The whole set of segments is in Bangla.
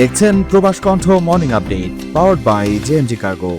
দেখছেন Probash Kontho morning update powered by JMG cargo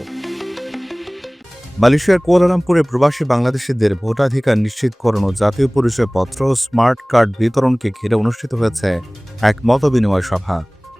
মালয়েশিয়ার কুয়ালালামপুরে প্রবাসী বাংলাদেশিদের ভোটাধিকার নিশ্চিতকরণ ও জাতীয় পরিচয়পত্র স্মার্ট কার্ড বিতরণকে ঘিরে অনুষ্ঠিত হয়েছে এক মতবিনিময় সভা।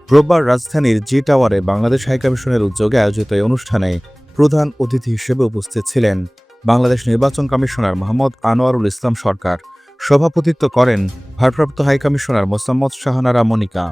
রোববার রাজধানীর জি টাওয়ারে বাংলাদেশ হাইকমিশনের উদ্যোগে আয়োজিত এই অনুষ্ঠানে প্রধান অতিথি হিসেবে উপস্থিত ছিলেন বাংলাদেশ নির্বাচন কমিশনার মোহাম্মদ আনোয়ারুল ইসলাম সরকার। সভাপতিত্ব করেন ভারপ্রাপ্ত হাইকমিশনার মোসাম্মদ শাহানারা মনিকা।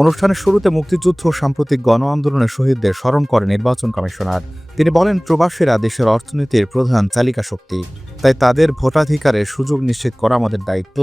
অনুষ্ঠানের শুরুতে মুক্তিযুদ্ধ সাম্প্রতিক গণ আন্দোলনের শহীদদের স্মরণ করেন নির্বাচন কমিশনার। তিনি বলেন, প্রবাসীরা দেশের অর্থনীতির প্রধান চালিকা শক্তি। তাই তাদের ভোটাধিকারের সুযোগ নিশ্চিত করা আমাদের দায়িত্ব।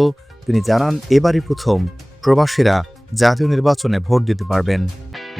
তিনি জানান, এবারই প্রথম প্রবাসীরা জাতীয় নির্বাচনে ভোট দিতে পারবেন।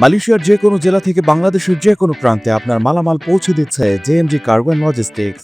মালয়েশিয়ার যে কোনো জেলা থেকে বাংলাদেশের যে কোনো প্রান্তে আপনার মালামাল পৌঁছে দিচ্ছে জেএমজি কার্গো অ্যান্ড লজিস্টিক্স।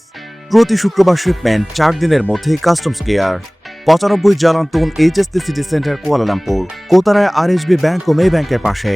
প্রতি শুক্রবার শিপমেন্ট চার দিনের মধ্যেই কাস্টমস কেয়ার পঁচানব্বই Jalan Tun HSP city centre Kuala Lumpur, কোতারায় আর আরএসবি ব্যাংক ও মে ব্যাংকের পাশে।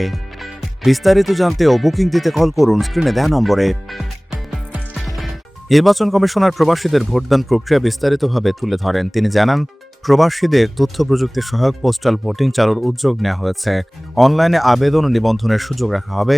বিস্তারিত জানতে ও বুকিং দিতে কল করুন স্ক্রিনে দেওয়া নম্বরে। নির্বাচন কমিশনার প্রবাসীদের ভোটদান প্রক্রিয়া বিস্তারিতভাবে তুলে ধরেন। তিনি জানান, প্রবাসীদের তথ্য প্রযুক্তি সহায়ক পোস্টাল ভোটিং চালুর উদ্যোগ নেওয়া হয়েছে। অনলাইনে আবেদন ও নিবন্ধনের সুযোগ রাখা হবে।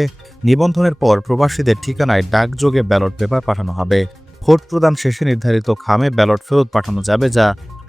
নিবন্ধনের পর প্রবাসীদের ঠিকানায় ডাকযোগে ব্যালট পেপার পাঠানো হবে। ভোট প্রদান শেষে নির্ধারিত খামে ব্যালট ফেরত পাঠানো যাবে, যা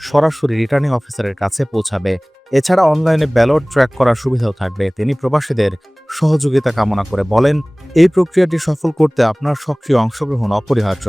সরাসরি রিটার্নিং অফিসারের কাছে পৌঁছাবে। এছাড়া অনলাইনে ব্যালট ট্র্যাক করার সুবিধাও থাকবে। তিনি প্রবাসীদের সহযোগিতা কামনা করে বলেন, এই প্রক্রিয়াটি সফল করতে আপনার সক্রিয় অংশগ্রহণ অপরিহার্য।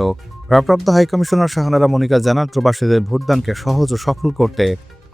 ভারপ্রাপ্ত হাইকমিশনার শাহানারা মনিকা জানান, প্রবাসীদের ভোটদানকে সহজ ও সফল করতে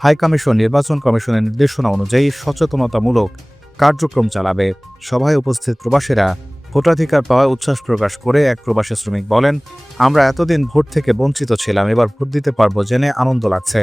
হাইকমিশন নির্বাচন কমিশনের নির্দেশনা অনুযায়ী সচেতনতামূলক কার্যক্রম চালাবে। সভায় উপস্থিত প্রবাসীরা ভোটাধিকার পাওয়ায় উচ্ছ্বাস প্রকাশ করে এক প্রবাসী শ্রমিক বলেন, আমরা এতদিন ভোট থেকে বঞ্চিত ছিলাম, এবার ভোট দিতে পারব জেনে আনন্দ লাগছে।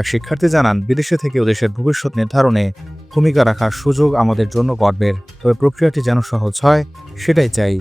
এক শিক্ষার্থী জানান, বিদেশে থেকেও দেশের ভবিষ্যৎ নির্ধারণে ভূমিকা রাখার সুযোগ আমাদের জন্য গর্বের, তবে প্রক্রিয়াটি যেন সহজ হয়, সেটাই চাই।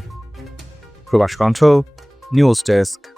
প্রবাস কণ্ঠ, নিউজ ডেস্ক।